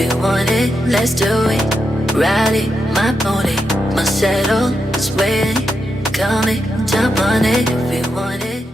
you want it, let's do it. Ride my pony, my saddle is waiting. Come and jump on it if you want it.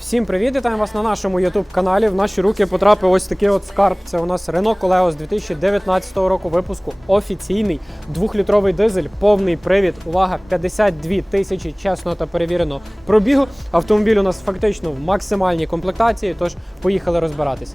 Всім привіт! Вітаємо вас на нашому youtube каналі. В наші руки потрапив ось такий от скарб. Це у нас Renault Coleos 2019 року випуску. Офіційний двохлітровий дизель, повний привід. Увага, 52 тисячі чесного та перевіреного пробігу. Автомобіль у нас фактично в максимальній комплектації. Тож поїхали розбиратись.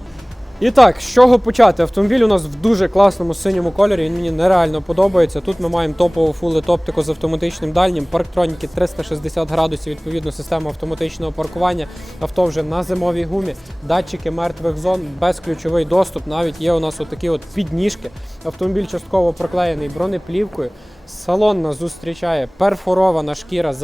І так, з чого почати? Автомобіль у нас в дуже класному синьому кольорі. Він мені нереально подобається. Тут ми маємо топову фул оптику з автоматичним дальнім, парктроніки 360 градусів, відповідно, система автоматичного паркування. Авто вже на зимовій гумі, датчики мертвих зон, безключовий доступ. Навіть є у нас отакі от підніжки. Автомобіль частково проклеєний бронеплівкою. Салон нас зустрічає перфорована шкіра з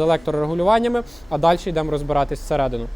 електрорегулюваннями, а далі йдемо розбиратись всередину.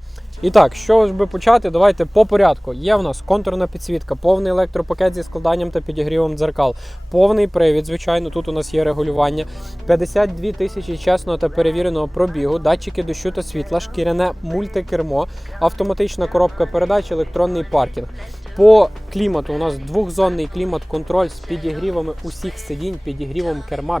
І так, що ж би почати, давайте по порядку. Є в нас контурна підсвітка, повний електропакет зі складанням та підігрівом дзеркал, повний привід. Звичайно, тут у нас є регулювання. 52 тисячі чесного та перевіреного пробігу, датчики дощу та світла, шкіряне мультикермо, автоматична коробка передач, електронний паркінг. По клімату у нас двохзонний клімат-контроль з підігрівами усіх сидінь, підігрівом керма,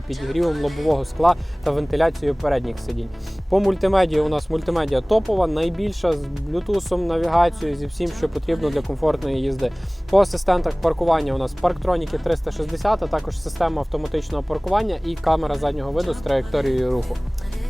підігрівом лобового скла та вентиляцією передніх сидінь. По мультимедії у нас мультимедіа топова, найбільша з блютусом, навігацією, зі всім, що потрібно для комфортної їзди. По асистентах паркування у нас парктроніки 360, а також система автоматичного паркування і камера заднього виду з траєкторією руху.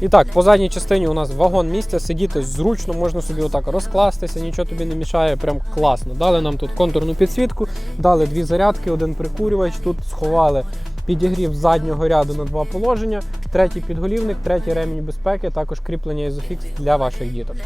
І так, по задній частині у нас вагон місця, сидіти зручно, можна собі отак розкластися, нічого тобі не мішає, прям класно. Дали нам тут контурну підсвітку, дали дві зарядки, один прикурювач, тут сховали підігрів заднього ряду на два положення, третій підголівник, третій ремінь безпеки, також кріплення ізофікс для ваших діток.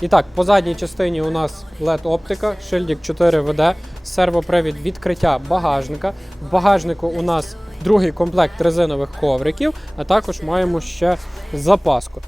І так, по задній частині у нас LED оптика, шильдик 4 ВД, сервопривід відкриття багажника. В багажнику у нас другий комплект резинових ковриків, а також маємо ще запаску.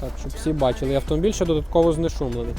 Так, щоб всі бачили, автомобіль ще додатково знешумлений.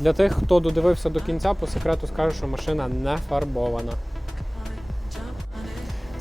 Для тих, хто додивився до кінця, по секрету скажу, що машина не фарбована.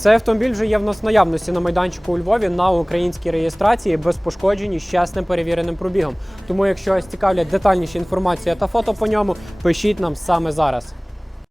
Цей автомобіль вже є в нас наявності на майданчику у Львові на українській реєстрації без пошкоджень і з перевіреним пробігом. Тому, якщо вас цікавлять детальніші інформація та фото по ньому, пишіть нам саме зараз.